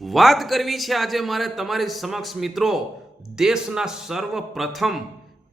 વાત કરવી છે આજે મારે તમારી સમક્ષ મિત્રો, દેશના સર્વપ્રથમ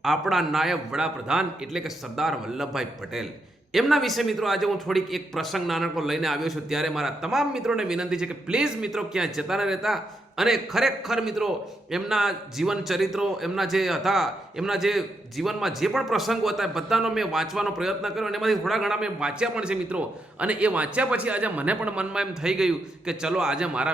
આપણા નાયબ વડાપ્રધાન એટલે કે સરદાર વલ્લભભાઈ પટેલ. એમના વિશે મિત્રો આજે હું થોડીક એક પ્રસંગ નાનકડો લઈને આવ્યો છું. ત્યારે મારા તમામ મિત્રોને વિનંતી છે કે પ્લીઝ મિત્રો ક્યાં જતા ન રહેતા અને ખરેખર મિત્રો, એમના જીવન ચરિત્રો, એમના જે હતા, એમના જે જીવનમાં જે પણ પ્રસંગો હતા બધાનો મેં વાંચવાનો પ્રયત્ન કર્યો અને એમાંથી થોડા ઘણા મેં વાંચ્યા પણ છે મિત્રો. અને એ વાંચ્યા પછી આજે મને પણ મનમાં એમ થઈ ગયું કે ચલો આજે મારા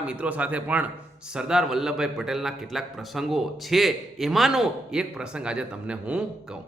મિત્રો સાથે પણ સરદાર વલ્લભભાઈ પટેલના કેટલાક પ્રસંગો છે, એમાંનો એક પ્રસંગ આજે તમને હું કહું.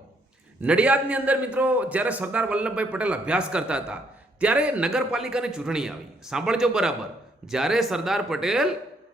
નડિયાદની અંદર મિત્રો, જ્યારે સરદાર વલ્લભભાઈ પટેલ અભ્યાસ કરતા હતા, ત્યારે નગરપાલિકાની ચૂંટણી આવી. સાંભળજો બરાબર. જ્યારે સરદાર પટેલ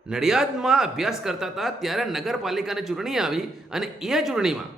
નડિયાદમાં અભ્યાસ કરતા હતા ત્યારે નગરપાલિકાની ચૂંટણી આવી અને એ ચૂંટણીમાં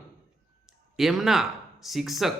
એમના શિક્ષક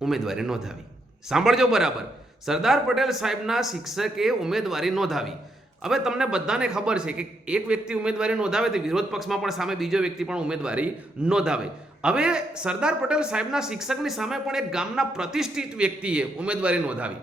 ઉમેદવારી નોંધાવી. સાંભળજો બરાબર. સરદાર પટેલ સાહેબના શિક્ષકે ઉમેદવારી નોંધાવી. હવે તમને બધાને ખબર છે કે એક વ્યક્તિ ઉમેદવારી નોંધાવે તો વિરોધ પક્ષમાં પણ સામે બીજો વ્યક્તિ પણ ઉમેદવારી નોંધાવે. હવે સરદાર પટેલ સાહેબના શિક્ષકની સામે પણ એક ગામના પ્રતિષ્ઠિત વ્યક્તિએ ઉમેદવારી નોંધાવી.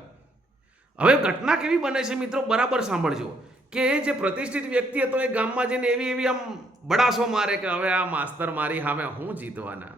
હવે ઘટના કેવી બને છે મિત્રો? બરાબર સાંભળજો. કે જે પ્રતિષ્ઠિત વ્યક્તિ હતો એ ગામમાં જઈને એવી એવી આમ બડાસો મારે કે હવે આ માસ્તર મારી સામે હું જીતવાના?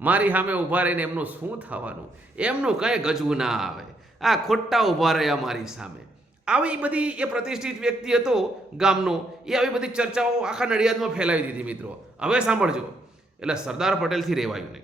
મારી સામે ઊભા રહીને એમનું શું થવાનું? એમનું કંઈ ગજવું ના આવે. આ ખોટા ઊભા રહ્યા મારી સામે. આવી બધી એ પ્રતિષ્ઠિત વ્યક્તિ હતો ગામનો, એ આવી બધી ચર્ચાઓ આખા નડિયાદમાં ફેલાવી દીધી મિત્રો. હવે સાંભળજો. એટલે સરદાર પટેલથી રહેવાયું નહીં.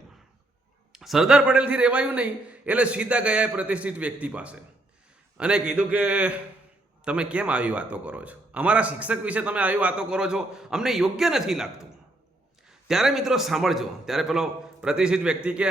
સરદાર પટેલથી રહેવાયું નહીં, એટલે સીધા ગયા એ પ્રતિષ્ઠિત વ્યક્તિ પાસે. અને કીધું કે તમે કેમ આવી વાતો કરો છો? અમારા શિક્ષક વિશે તમે આવી વાતો કરો છો? અમને યોગ્ય નથી લાગતું. ત્યારે મિત્રો સાંભળજો. ત્યારે પેલો પ્રતિષ્ઠિત વ્યક્તિ કહે,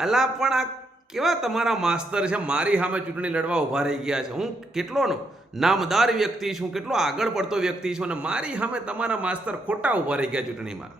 અલા, પણ આ કેવા તમારા માસ્તર છે? મારી સામે ચૂંટણી લડવા ઊભા રહી ગયા છે. હું કેટલોનો નામદાર વ્યક્તિ છું? કેટલો આગળ પડતો વ્યક્તિ છું? અને મારી સામે તમારા માસ્તર ખોટા ઊભા રહી ગયા ચૂંટણીમાં.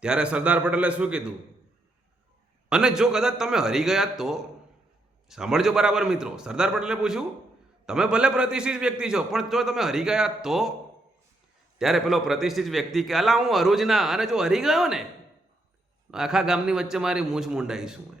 ત્યારે સરદાર પટેલે શું કીધું? અને જો કદાચ તમે હરી ગયા તો? સાંભળજો બરાબર મિત્રો. સરદાર પટેલે પૂછ્યું તમે ભલે પ્રતિષ્ઠિત વ્યક્તિ છો, પણ જો તમે હરી ગયા તો? ત્યારે પેલો પ્રતિષ્ઠિત વ્યક્તિ કે, અલા, હું હરું જ ના અને જો હરી ગયો ને આખા ગામની વચ્ચે મારી મૂછ મુંડાઈશું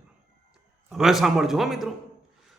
હવે સાંભળજો મિત્રો.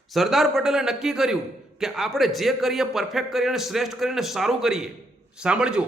સરદાર પટેલે નક્કી કર્યું કે આપણે જે કરીએ, પરફેક્ટ કરીએ અને શ્રેષ્ઠ કરીને સારું કરીએ. સાંભળજો.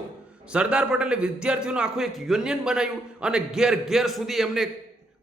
સરદાર પટેલે વિદ્યાર્થીઓનું આખું એક યુનિયન બનાવ્યું અને ઘેર ઘેર સુધી એમને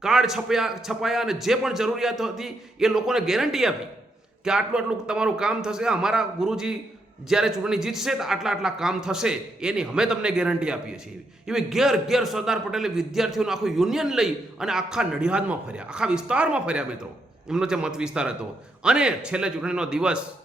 કાર્ડ છપાયા છપાયા અને જે પણ જરૂરિયાત હતી એ લોકોને ગેરંટી આપી. કે આટલું આટલું તમારું કામ થશે. અમારા ગુરુજી જ્યારે ચૂંટણી જીતશે તો આટલા આટલા કામ થશે. એની અમે તમને ગેરંટી આપીએ છીએ. એવી ઘેર ઘેર સરદાર પટેલે વિદ્યાર્થીઓનું આખું યુનિયન લઈ અને આખા નડિયાદમાં ફર્યા. આખા વિસ્તારમાં ફર્યા મિત્રો. એમનો જે મત વિસ્તાર હતો. અને છેલ્લે ચૂંટણીનો દિવસ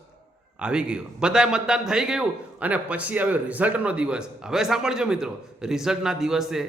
આવી ગયો. બધાએ મતદાન થઈ ગયું અને પછી આવ્યો રિઝલ્ટનો દિવસ. હવે સાંભળજો મિત્રો. રિઝલ્ટના દિવસે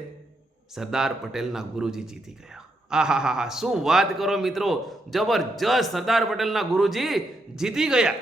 સરદાર પટેલના ગુરુજી જીતી ગયા. આહા હા હા શું વાત કરો મિત્રો? જબરજસ્ત સરદાર પટેલના ગુરુજી જીતી ગયા.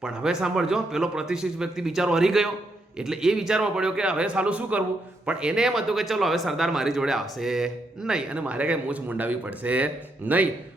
પણ હવે સાંભળજો, પેલો પ્રતિષ્ઠિત વ્યક્તિ બિચારો હરી ગયો. એટલે એ વિચારમાં પડ્યો કે હવે સાલું શું કરવું? પણ એને એમ હતું કે ચલો, હવે સરદાર મારી જોડે આવશે. નહીં, અને મારે કંઈ મૂછ મુંડાવી પડશે નહીં.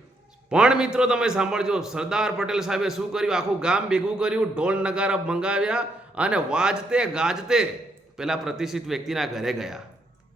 પણ મિત્રો, તમે સાંભળજો, સરદાર પટેલ સાહેબે શું કર્યું? આખું ગામ ભેગું કર્યું, ઢોલ નગારા મંગાવ્યા અને વાજતે ગાજતે પેલા પ્રતિષ્ઠિત વ્યક્તિના ઘરે ગયા.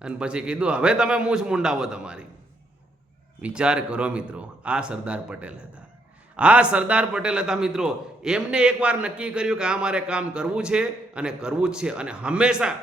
અને પછી કીધું, હવે તમે મૂછ મુંડાવો તમારી. વિચાર કરો મિત્રો, આ સરદાર પટેલ હતા. આ સરદાર પટેલ હતા મિત્રો, એમને એકવાર નક્કી કર્યું કે આ મારે કામ કરવું છે અને કરવું જ છે અને હંમેશા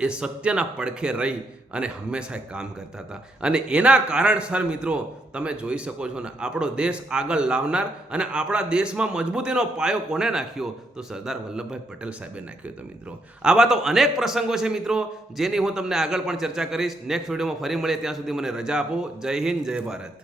એ સત્યના પડખે રહી અને હંમેશા કામ કરતા હતા. અને એના કારણસર મિત્રો, તમે જોઈ શકો છો ને, આપણો દેશ આગળ લાવનાર અને આપણા દેશમાં મજબૂતીનો પાયો કોને નાખ્યો? તો સરદાર વલ્લભભાઈ પટેલ સાહેબે નાખ્યો હતો મિત્રો. આવા તો અનેક પ્રસંગો છે મિત્રો, જેની હું તમને આગળ પણ ચર્ચા કરીશ. નેક્સ્ટ વિડીયોમાં ફરી મળે ત્યાં સુધી મને રજા આપો. જય હિન્દ, જય ભારત.